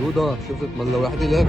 جودة شفت ما لو واحد لك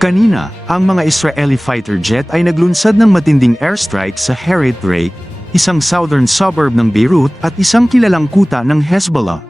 Kanina, ang mga Israeli fighter jet ay naglunsad ng matinding airstrike sa Herit Ray, isang southern suburb ng Beirut at isang kilalang kuta ng Hezbollah.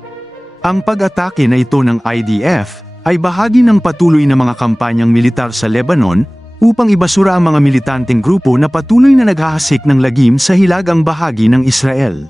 Ang pag-atake na ito ng IDF ay bahagi ng patuloy na mga kampanyang militar sa Lebanon upang ibasura ang mga militanteng grupo na patuloy na naghahasik ng lagim sa hilagang bahagi ng Israel.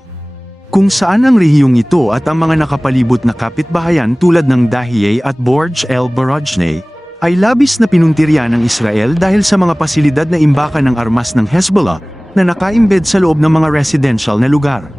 Kung saan ang rehiyong ito at ang mga nakapalibot na kapitbahayan tulad ng Dahiyeh at Borj el Barajneh ay labis na pinuntirya ng Israel dahil sa mga pasilidad na imbakan ng armas ng Hezbollah na nakaimbed sa loob ng mga residential na lugar.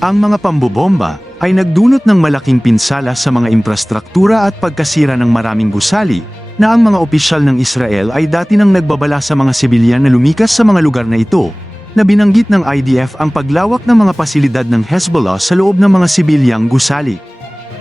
Ang mga pambobomba ay nagdulot ng malaking pinsala sa mga infrastruktura at pagkasira ng maraming gusali na ang mga opisyal ng Israel ay dati nang nagbabala sa mga sibilyan na lumikas sa mga lugar na ito na binanggit ng IDF ang paglawak ng mga pasilidad ng Hezbollah sa loob ng mga sibilyang gusali.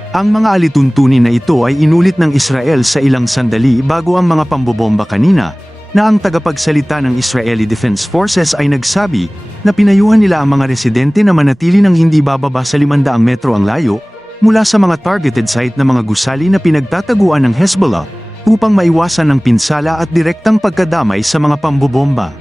Ang mga alituntunin na ito ay inulit ng Israel sa ilang sandali bago ang mga pambobomba kanina, na ang tagapagsalita ng Israeli Defense Forces ay nagsabi na pinayuhan nila ang mga residente na manatili ng hindi bababa sa 500 metro ang layo mula sa mga targeted site na mga gusali na pinagtataguan ng Hezbollah upang maiwasan ng pinsala at direktang pagkadamay sa mga pambobomba.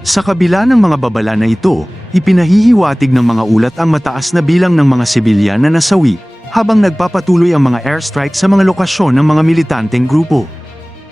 Sa kabila ng mga babala na ito, ipinahihiwatig ng mga ulat ang mataas na bilang ng mga sibilyan na nasawi habang nagpapatuloy ang mga airstrike sa mga lokasyon ng mga militanteng grupo.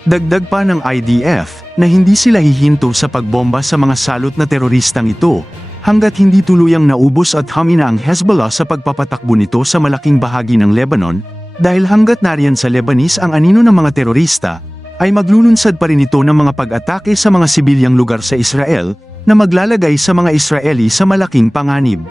Dagdag pa ng IDF na hindi sila hihinto sa pagbomba sa mga salot na teroristang ito hanggat hindi tuluyang naubos at hamina ang Hezbollah sa pagpapatakbo nito sa malaking bahagi ng Lebanon dahil hanggat nariyan sa Lebanese ang anino ng mga terorista ay maglulunsad pa rin ito ng mga pag-atake sa mga sibilyang lugar sa Israel na maglalagay sa mga Israeli sa malaking panganib.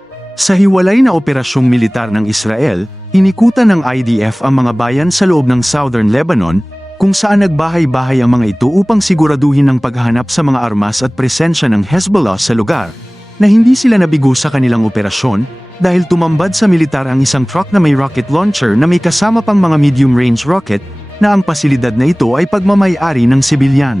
Sa hiwalay na operasyong militar ng Israel, inikutan ng IDF ang mga bayan sa loob ng southern Lebanon, kung saan nagbahay-bahay ang mga ito upang siguraduhin ang paghahanap sa mga armas at presensya ng Hezbollah sa lugar, na hindi sila nabigo sa kanilang operasyon, dahil tumambad sa militar ang isang truck na may rocket launcher na may kasama pang mga medium-range rocket, na ang pasilidad na ito ay pagmamayari ng sibilyan.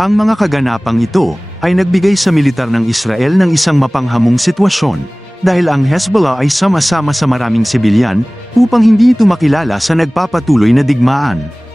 Ang mga kaganapang ito ay nagbigay sa militar ng Israel ng isang mapanghamong sitwasyon, dahil ang Hezbollah ay sama-sama sa maraming sibilyan upang hindi ito makilala sa nagpapatuloy na digmaan.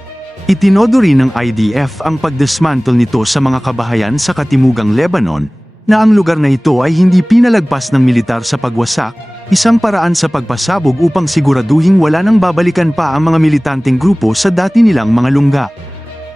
Itinodo rin ng IDF ang pagdismantle nito sa mga kabahayan sa katimugang Lebanon, na ang lugar na ito ay hindi pinalagpas ng militar sa pagwasak, isang paraan sa pagpasabog upang siguraduhing wala nang babalikan pa ang mga militanteng grupo sa dati nilang mga lungga.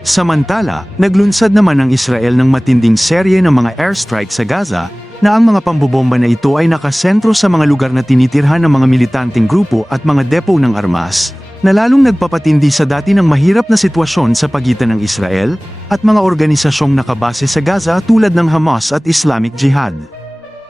Samantala, naglunsad naman ang Israel ng matinding serye ng mga airstrike sa Gaza, na ang mga pambobomba na ito ay nakasentro sa mga lugar na tinitirhan ng mga militanteng grupo at mga depo ng armas, na lalong nagpapatindi sa dati ng mahirap na sitwasyon sa pagitan ng Israel at mga organisasyong nakabase sa Gaza tulad ng Hamas at Islamic Jihad.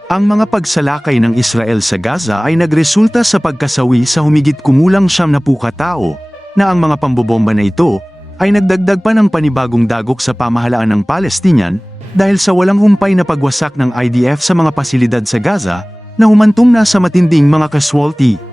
Ang mga pagsalakay ng Israel sa Gaza ay nagresulta sa pagkasawi sa humigit kumulang siyam na katao, na ang mga pambobomba na ito ay nagdagdag pa ng panibagong dagok sa pamahalaan ng Palestinian dahil sa walang humpay na pagwasak ng IDF sa mga pasilidad sa Gaza na humantong na sa matinding mga casualty.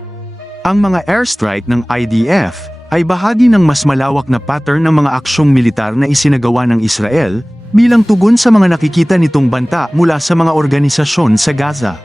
Ang mga airstrike ng IDF ay bahagi ng mas malawak na pattern ng mga aksyong militar na isinagawa ng Israel bilang tugon sa mga nakikita nitong banta mula sa mga organisasyon sa Gaza.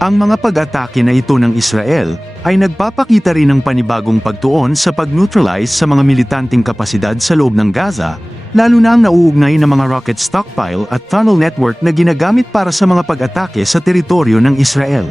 Ang mga pag-atake na ito ng Israel ay nagpapakita rin ng panibagong pagtuon sa pag-neutralize sa mga militanteng kapasidad sa loob ng Gaza, lalo na ang nauugnay na mga rocket stockpile at tunnel network na ginagamit para sa mga pag-atake sa teritoryo ng Israel.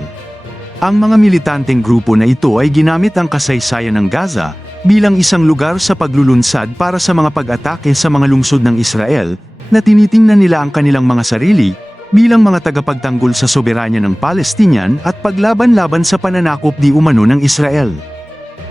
Ang mga militanteng grupo na ito ay ginamit ang kasaysayan ng Gaza bilang isang lugar sa paglulunsad para sa mga pag-atake sa mga lungsod ng Israel na tinitingnan nila ang kanilang mga sarili bilang mga tagapagtanggol sa soberanya ng Palestinian at paglaban-laban sa pananakop di umano ng Israel.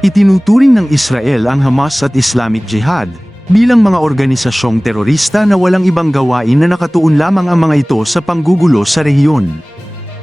Itinuturing ng Israel ang Hamas at Islamic Jihad bilang mga organisasyong terorista na walang ibang gawain na nakatuon lamang ang mga ito sa panggugulo sa rehiyon.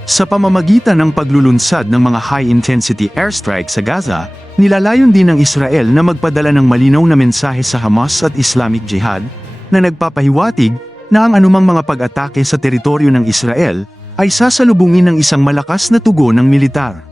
Sa pamamagitan ng paglulunsad ng mga high-intensity airstrike sa Gaza, nilalayon din ng Israel na magpadala ng malinaw na mensahe sa Hamas at Islamic Jihad na nagpapahiwatig na ang anumang mga pag-atake sa teritoryo ng Israel ay sasalubungin ng isang malakas na tugon ng militar.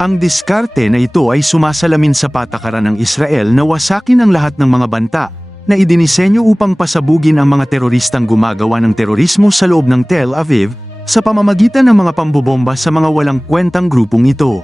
Ang diskarte na ito ay sumasalamin sa patakaran ng Israel na wasakin ang lahat ng mga banta na idinisenyo upang pasabugin ang mga teroristang gumagawa ng terorismo sa loob ng Tel Aviv sa pamamagitan ng mga pambobomba sa mga walang kwentang grupong ito.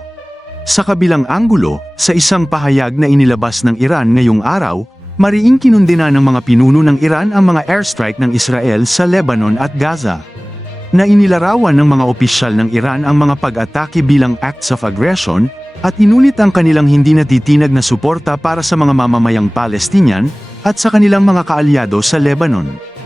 Sa kabilang anggulo, sa isang pahayag na inilabas ng Iran ngayong araw, mariing kinundina ng mga pinuno ng Iran ang mga airstrike ng Israel sa Lebanon at Gaza. Na inilarawan ng mga opisyal ng Iran ang mga pag-atake bilang acts of aggression at inulit ang kanilang hindi natitinag na suporta para sa mga mamamayang Palestinian at sa kanilang mga kaalyado sa Lebanon.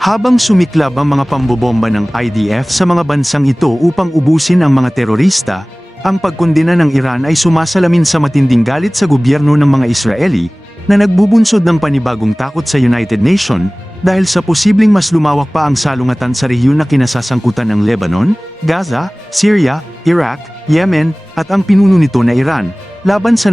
Habang sumiklab ang mga pambobomba ng IDF sa mga bansang ito upang ubusin ang mga terorista, ang pagkondena ng Iran ay sumasalamin sa matinding galit sa gobyerno ng mga Israeli na nagbubunsod ng panibagong takot sa United Nations dahil sa posibleng mas lumawak pa ang salungatan sa rehiyon na kinasasangkutan ng Lebanon, Gaza, Syria, Iraq, Yemen, at ang pinuno nito na Iran, laban sa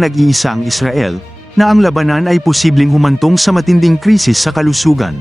nag-iisang Israel, na ang labanan ay posibleng humantong sa matinding krisis sa kalusugan.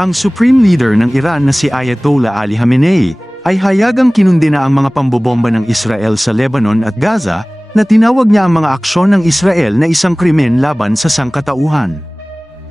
Ang Supreme Leader ng Iran na si Ayatollah Ali Khamenei ay hayagang kinundina ang mga pambobomba ng Israel sa Lebanon at Gaza na tinawag niya ang mga aksyon ng Israel na isang krimen laban sa sangkatauhan.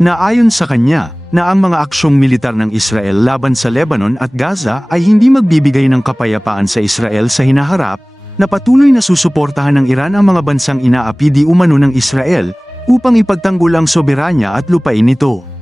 Naayon sa kanya, na ang mga aksyong militar ng Israel laban sa Lebanon at Gaza ay hindi magbibigay ng kapayapaan sa Israel sa hinaharap, na patuloy na susuportahan ng Iran ang mga bansang inaapi di umano ng Israel, upang ipagtanggol ang soberanya at lupain nito.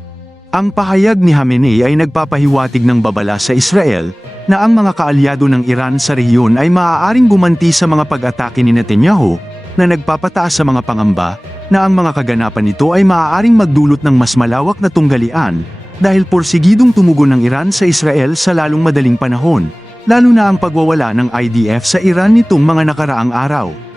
Ang pahayag ni Khamenei ay nagpapahiwatig ng babala sa Israel, na ang mga kaalyado ng Iran sa rehiyon ay maaaring gumanti sa mga pag-atake ni Netanyahu, na nagpapataas sa mga pangamba, na ang mga kaganapan nito ay maaaring magdulot ng mas malawak na tunggalian, dahil porsigidong tumugon ng Iran sa Israel sa lalong madaling panahon, lalo na ang pagwawala ng IDF sa Iran nitong mga nakaraang araw.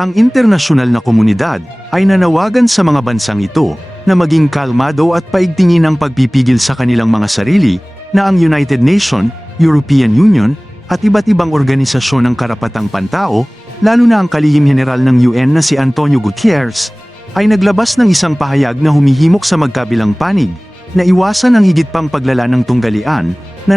Ang internasyonal na komunidad ay nanawagan sa mga bansang ito na maging kalmado at paigtingin ang pagpipigil sa kanilang mga sarili na ang United Nations, European Union, at iba't ibang organisasyon ng karapatang pantao, lalo na ang kalihim general ng UN na si Antonio Gutierrez, ay naglabas ng isang pahayag na humihimok sa magkabilang panig, na iwasan ang higit pang paglala ng tunggalian, na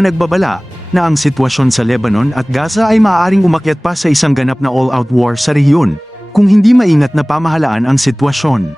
nagbabala na ang sitwasyon sa Lebanon at Gaza ay maaaring umakyat pa sa isang ganap na all-out war sa rehiyon, kung hindi maingat na pamahalaan ang sitwasyon.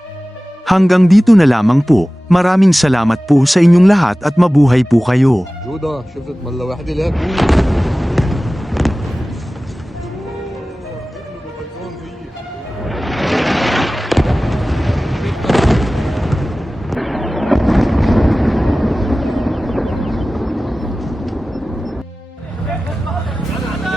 Hanggang dito na lamang po, maraming salamat po sa inyong lahat at mabuhay po kayo. جودة شفت ما لو واحد لك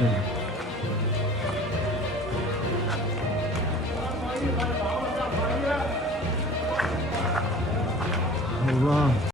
Allah.